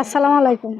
আসসালামু আলাইকুম।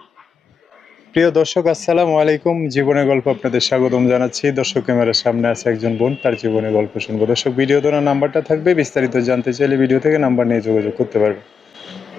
প্রিয় দর্শক আসসালামু আলাইকুম। জীবনের গল্প আপনাদের স্বাগতম জানাচ্ছি। দর্শক ক্যামেরার সামনে আছে একজন বোন তার জীবনের গল্প শুনব। দর্শক ভিডিও ধরা নাম্বারটা থাকবে। বিস্তারিত জানতে চাইলে ভিডিও থেকে নাম্বার নিয়ে যোগাযোগ করতে পারবে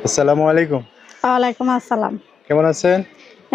আসসালামু আলাইকুম। ওয়ালাইকুম আসসালাম। কেমন আছেন?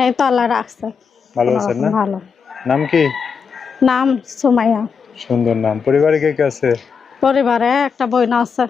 এই তো আল্লাহ রাখছে। ভালো আছেন না? ভালো। নাম কি? নাম সুমাইয়া। সুন্দর নাম। পরিবারে কে কে আছে? পরিবারে একটা বোন আছে।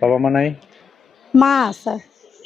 বাবা মা নাই? মা আছে।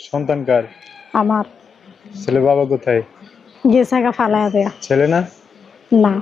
সন্তান কার? আমার। ছেলে বাবা কোথায়? গেছে গা ফালাই দেয়া। ছেলে না? না।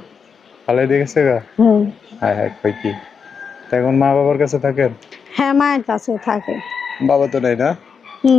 ফালাই দিয়ে গেছে গা? হুম। হ্যাঁ হ্যাঁ কই কি? তা এখন মা বাবার কাছে থাকেন? হ্যাঁ মায়ের কাছে থাকে। বাবা তো নাই না?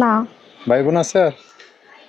না। ভাই বোন আছে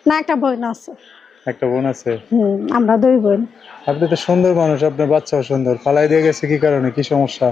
না একটা বোন আছে। একটা বোন আছে? হুম আমরা দুই বোন। আপনি তো সুন্দর মানুষ আপনার বাচ্চাও সুন্দর। ফালাই দিয়ে গেছে কি কারণে? কি সমস্যা?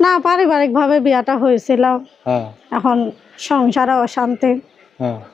না পারিবারিক ভাবে বিয়াটা হয়েছিল। হ্যাঁ। এখন সংসারে অশান্তি।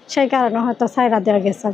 সেই কারণে হয়তো সাইরা দেওয়া গেছে।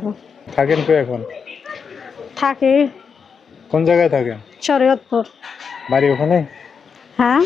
থাকেন কই এখন? থাকি। কোন জায়গায় থাকেন? শরীয়তপুর। বাড়ি ওখানে? হ্যাঁ।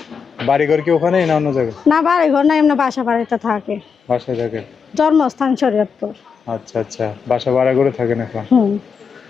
বাড়ি ঘর কি ওখানেই না অন্য জায়গায়? না বাড়ি ঘর না এমনি বাসা বাড়িতে থাকে। বাসায় থাকেন? জন্মস্থান শরীয়তপুর। আচ্ছা আচ্ছা। বাসা ভাড়া করে থাকেন এখন? হুম।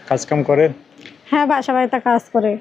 কাজ কাম করেন? হ্যাঁ বাসা বাড়িতে কাজ করে।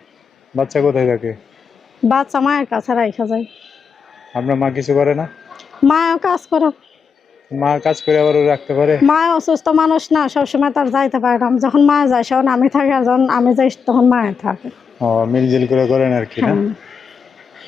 বাচ্চা কোথায় থাকে? বাচ্চা মায়ের কাছে রাখা যায়। আপনার মা কিছু করে না? মাও কাজ করে। মা কাজ করে আবার রাখতে পারে? মা অসুস্থ মানুষ না সবসময় তার যাইতে পারে না। যখন মা যায় তখন আমি থাকি আর যখন আমি যাই তখন মায়ে থাকে। ও মিলজিল করে করেন আর কি না?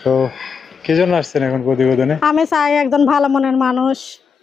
তো কি জন্য আসছেন এখন প্রতিবেদনে? আমি চাই একজন ভালো মনের মানুষ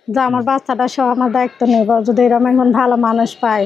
যে আমার বাচ্চাটা সহ আমার দায়িত্ব নেব। যদি এরকম একজন ভালো মানুষ পাই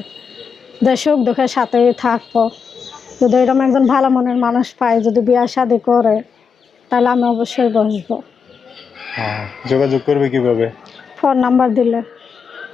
যে সুখ দুঃখের সাথেই থাকব যদি এরকম একজন ভালো মনের মানুষ পাই যদি বিয়ে শাদি করে তাহলে আমি অবশ্যই বসবো। হ্যাঁ, যোগাযোগ করবে কীভাবে? ফোন নাম্বার দিলে।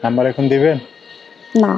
নাম্বার এখন দিবেন? না।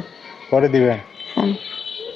পরে দিবেন? হ্যাঁ।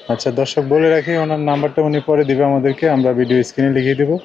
আচ্ছা দর্শক বলে রাখি ওনার নাম্বারটা উনি পরে দিবে আমাদেরকে আমরা ভিডিও স্ক্রিনে লিখিয়ে দেবো।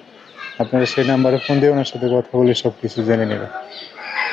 আপনারা সেই নাম্বারে ফোন দিয়ে ওনার সাথে কথা বলে সব কিছু জেনে নেবেন।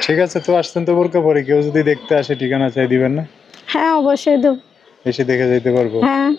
ঠিক আছে তো আসছেন তো বোরকা পরে কেউ যদি দেখতে আসে ঠিকানা চাই দিবেন না? হ্যাঁ অবশ্যই দেব। এসে দেখে যেতে পারব। হ্যাঁ।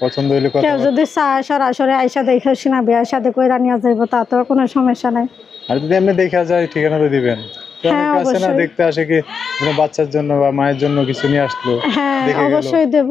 পছন্দ হইলে কথা কেউ যদি চায় সরাসরি আইসা দেখে শুনা বিয়ে সাথে কইরা নিয়ে যাইবো তাতেও কোনো সমস্যা নাই। আর যদি এমনি দেখা যায় ঠিকানা তো দিবেন। হ্যাঁ, না দেখতে আসে কি কোনো বাচ্চার জন্য বা মায়ের জন্য কিছু নিয়ে আসলো হ্যাঁ দেখে গেল। অবশ্যই দেব।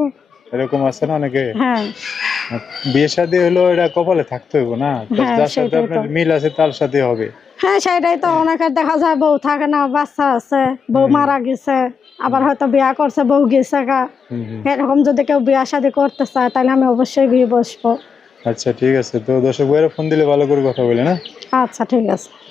এরকম আছে না অনেকে? হ্যাঁ। বিয়ে শাদী হলো এটা কপালে থাকতে হইব না? যার সাথে। আপনার মিল আছে তার সাথে হবে। হ্যাঁ সেটাই তো অনেকের দেখা যায় বউ থাকে না বাচ্চা আছে বউ মারা গেছে আবার হয়তো বিয়া করছে বউ গেছে গা। এরকম যদি কেউ বিয়া শাদি করতে চায় তাহলে আমি অবশ্যই বিয়ে বসবো। আচ্ছা ঠিক আছে। তো দর্শক ভাইয়েরা ফোন দিলে ভালো করে কথা বলে না? আচ্ছা ঠিক আছে।